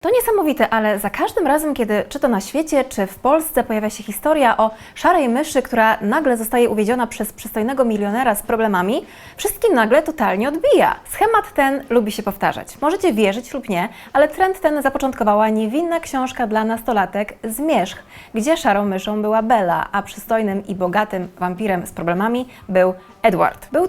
To niesamowite, ale za każdym razem, kiedy czy to na świecie, czy w Polsce pojawia się historia o szarej myszy, która nagle zostaje uwiedziona przez przystojnego milionera z problemami, wszystkim nagle totalnie odbija. Schemat ten lubi się powtarzać. Możecie wierzyć lub nie, ale trend ten zapoczątkowała niewinna książka dla nastolatek Zmierzch, gdzie szarą myszą była Bella, a przystojnym i bogatym wampirem z problemami był Edward. Był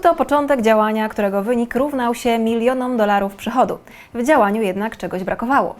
to początek działania, którego wynik równał się milionom dolarów przychodu. W działaniu jednak czegoś brakowało.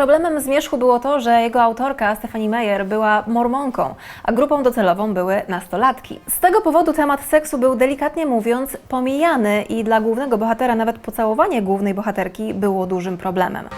Problemem Zmierzchu było to, że jego autorka Stephanie Meyer była mormonką, a grupą docelową były nastolatki. Z tego powodu temat seksu był delikatnie mówiąc pomijany i dla głównego bohatera nawet pocałowanie głównej bohaterki było dużym problemem.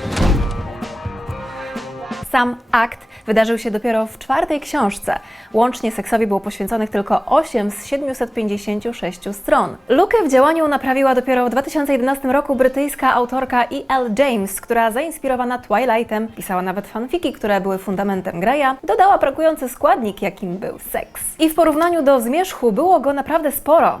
Sam akt wydarzył się dopiero w czwartej książce. Łącznie seksowi było poświęconych tylko 8 z 756 stron. Lukę w działaniu naprawiła dopiero w 2011 roku brytyjska autorka E.L. James, która zainspirowana Twilightem pisała nawet fanfiki, które były fundamentem Greya, dodała brakujący składnik, jakim był seks. I w porównaniu do Zmierzchu było go naprawdę sporo.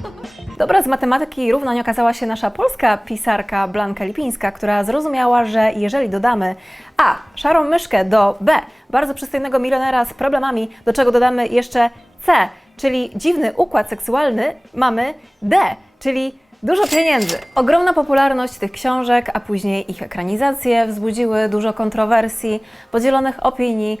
Dobra z matematyki równań okazała się nasza polska pisarka Blanka Lipińska, która zrozumiała, że jeżeli dodamy A. szarą myszkę do B. bardzo przystojnego milionera z problemami, do czego dodamy jeszcze C. czyli dziwny układ seksualny, mamy D. czyli Dużo pieniędzy. Ogromna popularność tych książek, a później ich ekranizacje wzbudziły dużo kontrowersji, podzielonych opinii,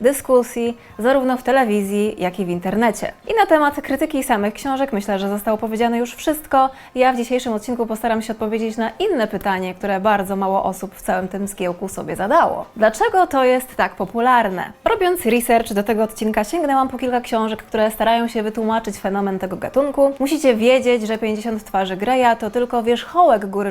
dyskusji, zarówno w telewizji, jak i w internecie. I na temat krytyki samych książek myślę, że zostało powiedziane już wszystko. Ja w dzisiejszym odcinku postaram się odpowiedzieć na inne pytanie, które bardzo mało osób w całym tym zgiełku sobie zadało. Dlaczego to jest tak popularne? Robiąc research do tego odcinka sięgnęłam po kilka książek, które starają się wytłumaczyć fenomen tego gatunku. Musicie wiedzieć, że 50 twarzy Greya to tylko wierzchołek góry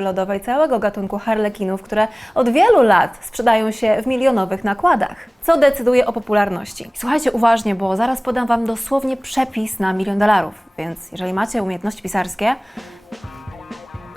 lodowej całego gatunku harlekinów, które od wielu lat sprzedają się w milionowych nakładach. Co decyduje o popularności? Słuchajcie uważnie, bo zaraz podam Wam dosłownie przepis na milion dolarów, więc jeżeli macie umiejętności pisarskie,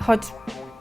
choć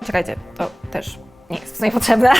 czekajcie, to też nie jest w sumie potrzebne.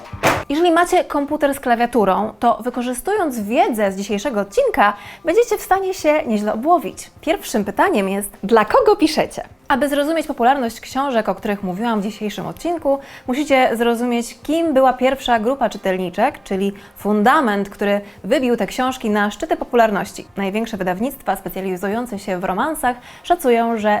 Jeżeli macie komputer z klawiaturą, to wykorzystując wiedzę z dzisiejszego odcinka, będziecie w stanie się nieźle obłowić. Pierwszym pytaniem jest, dla kogo piszecie? Aby zrozumieć popularność książek, o których mówiłam w dzisiejszym odcinku, musicie zrozumieć, kim była pierwsza grupa czytelniczek, czyli fundament, który wybił te książki na szczyty popularności. Największe wydawnictwa specjalizujące się w romansach szacują, że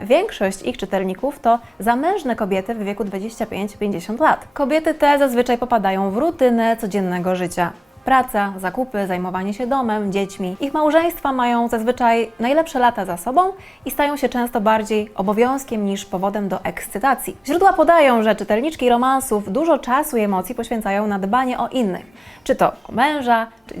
większość ich czytelników to zamężne kobiety w wieku 25-50 lat. Kobiety te zazwyczaj popadają w rutynę codziennego życia. Praca, zakupy, zajmowanie się domem, dziećmi. Ich małżeństwa mają zazwyczaj najlepsze lata za sobą i stają się często bardziej obowiązkiem niż powodem do ekscytacji. Źródła podają, że czytelniczki romansów dużo czasu i emocji poświęcają na dbanie o innych, czy to o męża, czy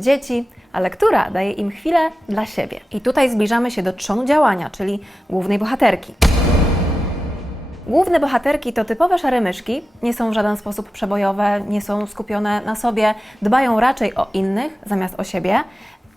dzieci, a lektura daje im chwilę dla siebie. I tutaj zbliżamy się do trzonu działania, czyli głównej bohaterki. Główne bohaterki to typowe szare myszki, nie są w żaden sposób przebojowe, nie są skupione na sobie, dbają raczej o innych zamiast o siebie.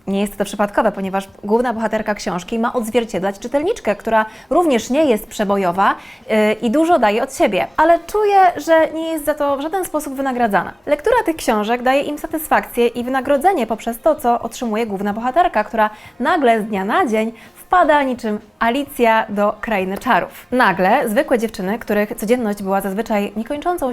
Nie jest to przypadkowe, ponieważ główna bohaterka książki ma odzwierciedlać czytelniczkę, która również nie jest przebojowa yy, i dużo daje od siebie, ale czuje, że nie jest za to w żaden sposób wynagradzana. Lektura tych książek daje im satysfakcję i wynagrodzenie poprzez to, co otrzymuje główna bohaterka, która nagle z dnia na dzień wpada niczym Alicja do krainy czarów. Nagle zwykłe dziewczyny, których codzienność była zazwyczaj niekończącą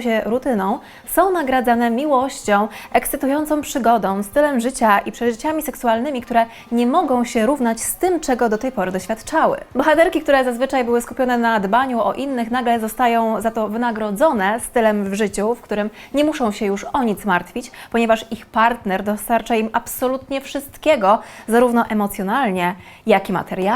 się rutyną, są nagradzane miłością, ekscytującą przygodą, stylem życia i przeżyciami seksualnymi, które nie mogą się równać z tym, czego do tej pory doświadczały. Bohaterki, które zazwyczaj były skupione na dbaniu o innych, nagle zostają za to wynagrodzone stylem w życiu, w którym nie muszą się już o nic martwić, ponieważ ich partner dostarcza im absolutnie wszystkiego, zarówno emocjonalnie, jak i materialnie.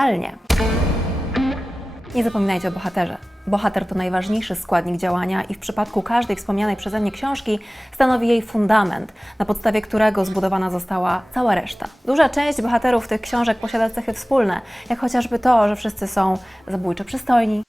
Nie zapominajcie o bohaterze. Bohater to najważniejszy składnik działania i w przypadku każdej wspomnianej przeze mnie książki stanowi jej fundament, na podstawie którego zbudowana została cała reszta. Duża część bohaterów tych książek posiada cechy wspólne, jak chociażby to, że wszyscy są zabójczo przystojni.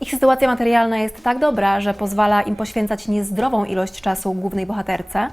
Ich sytuacja materialna jest tak dobra, że pozwala im poświęcać niezdrową ilość czasu głównej bohaterce.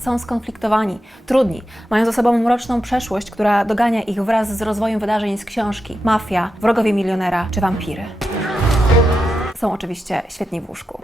Są skonfliktowani, trudni, mają za sobą mroczną przeszłość, która dogania ich wraz z rozwojem wydarzeń z książki. Mafia, wrogowie milionera czy wampiry. Są oczywiście świetni w łóżku.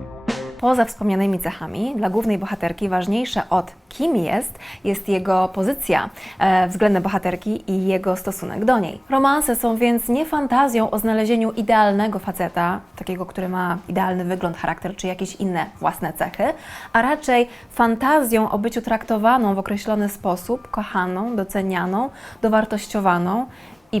Poza wspomnianymi cechami, dla głównej bohaterki ważniejsze od kim jest, jest jego pozycja e, względem bohaterki i jego stosunek do niej. Romanse są więc nie fantazją o znalezieniu idealnego faceta, takiego, który ma idealny wygląd, charakter czy jakieś inne własne cechy, a raczej fantazją o byciu traktowaną w określony sposób, kochaną, docenianą, dowartościowaną i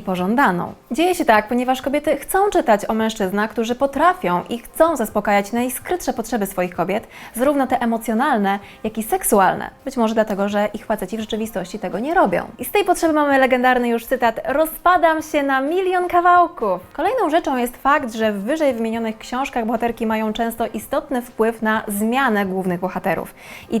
pożądaną. Dzieje się tak, ponieważ kobiety chcą czytać o mężczyznach, którzy potrafią i chcą zaspokajać najskrytsze potrzeby swoich kobiet, zarówno te emocjonalne, jak i seksualne. Być może dlatego, że ich faceci w rzeczywistości tego nie robią. I z tej potrzeby mamy legendarny już cytat: Rozpadam się na milion kawałków. Kolejną rzeczą jest fakt, że w wyżej wymienionych książkach bohaterki mają często istotny wpływ na zmianę głównych bohaterów. I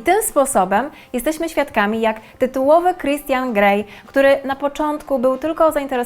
tym sposobem jesteśmy świadkami, jak tytułowy Christian Grey, który na początku był tylko zainteresowany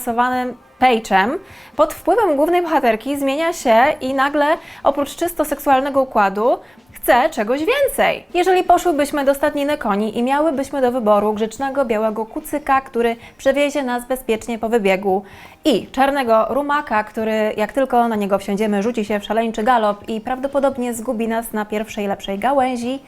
Page'em, pod wpływem głównej bohaterki zmienia się i nagle oprócz czysto seksualnego układu chce czegoś więcej. Jeżeli poszłybyśmy do stadniny koni i miałybyśmy do wyboru grzecznego białego kucyka, który przewiezie nas bezpiecznie po wybiegu i czarnego rumaka, który jak tylko na niego wsiądziemy rzuci się w szaleńczy galop i prawdopodobnie zgubi nas na pierwszej lepszej gałęzi,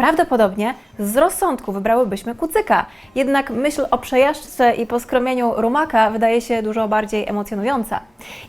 Prawdopodobnie z rozsądku wybrałybyśmy kucyka. Jednak myśl o przejażdżce i poskromieniu rumaka wydaje się dużo bardziej emocjonująca.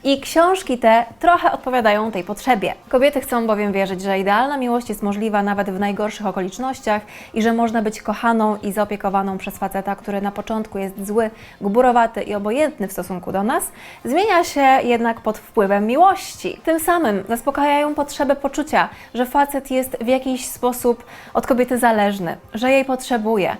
I książki te trochę odpowiadają tej potrzebie. Kobiety chcą bowiem wierzyć, że idealna miłość jest możliwa nawet w najgorszych okolicznościach i że można być kochaną i zaopiekowaną przez faceta, który na początku jest zły, gburowaty i obojętny w stosunku do nas, zmienia się jednak pod wpływem miłości. Tym samym zaspokajają potrzebę poczucia, że facet jest w jakiś sposób od kobiety zależny, że jej potrzebuje.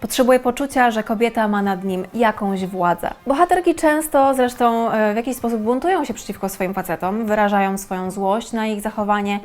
Potrzebuje poczucia, że kobieta ma nad nim jakąś władzę. Bohaterki często zresztą e, w jakiś sposób buntują się przeciwko swoim facetom, wyrażają swoją złość na ich zachowanie.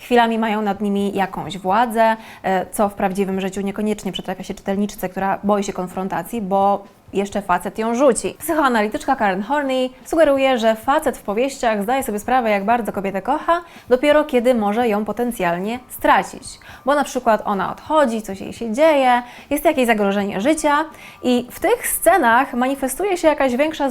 Chwilami mają nad nimi jakąś władzę, e, co w prawdziwym życiu niekoniecznie przytrafia się czytelniczce, która boi się konfrontacji, bo jeszcze facet ją rzuci. Psychoanalityczka Karen Horney sugeruje, że facet w powieściach zdaje sobie sprawę, jak bardzo kobietę kocha, dopiero kiedy może ją potencjalnie stracić. Bo na przykład ona odchodzi, coś jej się dzieje, jest jakieś zagrożenie życia i w tych scenach manifestuje się jakaś większa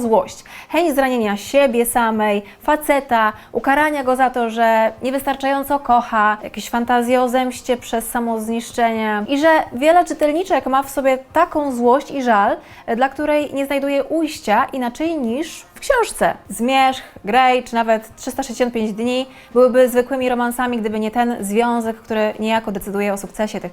złość, chęć zranienia siebie samej, faceta, ukarania go za to, że niewystarczająco kocha, jakieś fantazje o zemście przez samozniszczenie i że wiele czytelniczek ma w sobie taką złość i żal, dla której nie znajduje ujścia inaczej niż w książce. Zmierzch, Grey czy nawet 365 dni byłyby zwykłymi romansami, gdyby nie ten związek, który niejako decyduje o sukcesie tych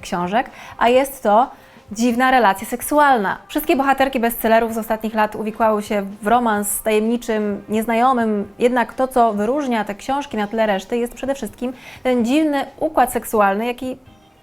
książek, a jest to dziwna relacja seksualna. Wszystkie bohaterki bestsellerów z ostatnich lat uwikłały się w romans z tajemniczym, nieznajomym, jednak to, co wyróżnia te książki na tle reszty, jest przede wszystkim ten dziwny układ seksualny, jaki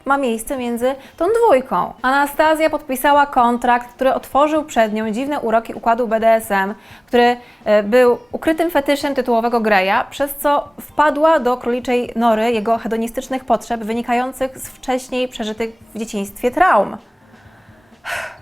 ma miejsce między tą dwójką. Anastazja podpisała kontrakt, który otworzył przed nią dziwne uroki układu BDSM, który e, był ukrytym fetyszem tytułowego Greya, przez co wpadła do króliczej nory jego hedonistycznych potrzeb wynikających z wcześniej przeżytych w dzieciństwie traum.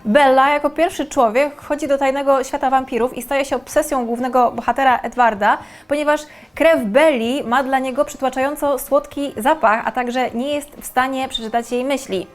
Bella jako pierwszy człowiek wchodzi do tajnego świata wampirów i staje się obsesją głównego bohatera Edwarda, ponieważ krew Belli ma dla niego przytłaczająco słodki zapach, a także nie jest w stanie przeczytać jej myśli.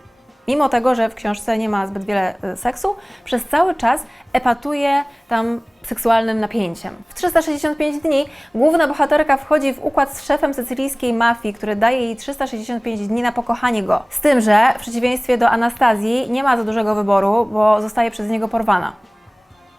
Mimo tego, że w książce nie ma zbyt wiele e, seksu, przez cały czas epatuje tam seksualnym napięciem. W 365 dni główna bohaterka wchodzi w układ z szefem sycylijskiej mafii, który daje jej 365 dni na pokochanie go. Z tym, że w przeciwieństwie do Anastazji nie ma za dużego wyboru, bo zostaje przez niego porwana.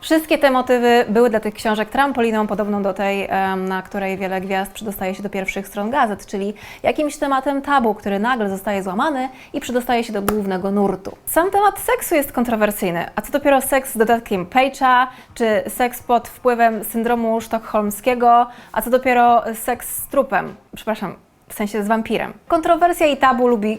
Wszystkie te motywy były dla tych książek trampoliną podobną do tej, na której wiele gwiazd przedostaje się do pierwszych stron gazet, czyli jakimś tematem tabu, który nagle zostaje złamany i przedostaje się do głównego nurtu. Sam temat seksu jest kontrowersyjny, a co dopiero seks z dodatkiem Page'a, czy seks pod wpływem syndromu sztokholmskiego, a co dopiero seks z trupem, przepraszam, w sensie z wampirem. Kontrowersja i tabu lubi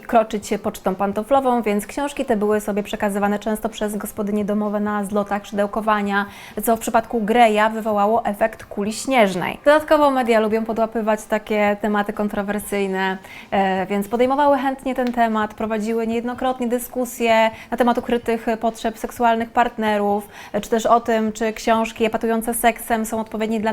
kroczyć się pocztą pantoflową, więc książki te były sobie przekazywane często przez gospodynie domowe na zlotach szydełkowania, co w przypadku Greya wywołało efekt kuli śnieżnej. Dodatkowo media lubią podłapywać takie tematy kontrowersyjne, e, więc podejmowały chętnie ten temat, prowadziły niejednokrotnie dyskusje na temat ukrytych potrzeb seksualnych partnerów, e, czy też o tym, czy książki epatujące seksem są odpowiednie dla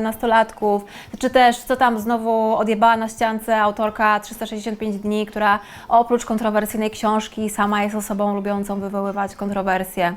nastolatków, czy też co tam znowu odjebała na ściance autorka 365 dni, która oprócz kontrowersyjnej książki sama jest osobą lubiącą wywoływać kontrowersje.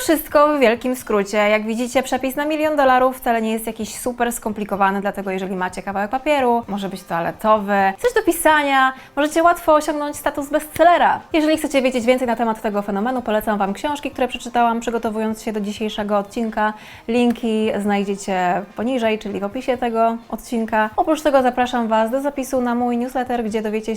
Wszystko w wielkim skrócie. Jak widzicie, przepis na milion dolarów wcale nie jest jakiś super skomplikowany, dlatego jeżeli macie kawałek papieru, może być toaletowy, coś do pisania, możecie łatwo osiągnąć status bestsellera. Jeżeli chcecie wiedzieć więcej na temat tego fenomenu, polecam Wam książki, które przeczytałam przygotowując się do dzisiejszego odcinka. Linki znajdziecie poniżej, czyli w opisie tego odcinka. Oprócz tego zapraszam Was do zapisu na mój newsletter, gdzie dowiecie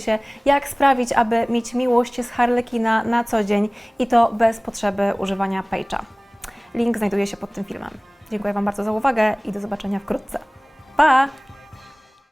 się, jak sprawić, aby mieć miłość z Harlekina na co dzień i to bez potrzeby używania Page'a. Link znajduje się pod tym filmem. Dziękuję Wam bardzo za uwagę i do zobaczenia wkrótce. Pa!